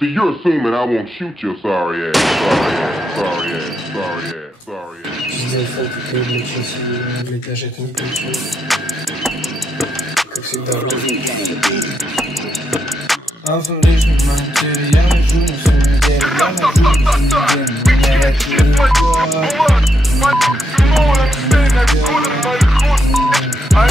See, you're assuming I won't shoot your sorry ass, sorry ass, sorry ass, sorry ass. Sorry, ass. I'm I'm. I'm.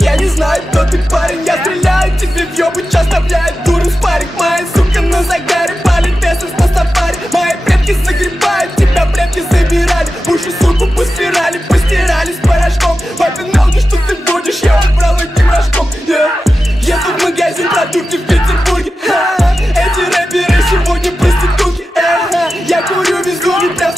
Я не знаю, кто ты парень, я стреляю тебе в ёбу, часто, блядь, дуру спарик Моя сука на загаре,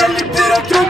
я не пирокруг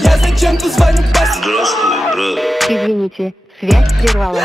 Я зачем-то звоню по Здравствуй, брат. Извините, связь прервалась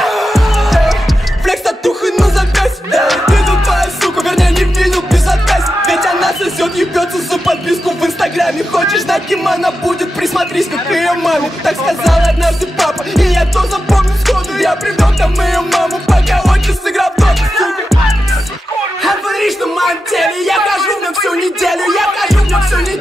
э, Флекс татухи на запясть э, твою суку, вернее не видел без отказь Ведь она сосет, ебется за подписку в инстаграме. Хочешь знать, кем она будет, присмотрись, как ее маме. Так сказал однажды папа, и я то запомнил сходу. Я привлек там ее маму, пока отче сыграл в дом, сука говоришь на Я хожу на всю неделю, Absolutely.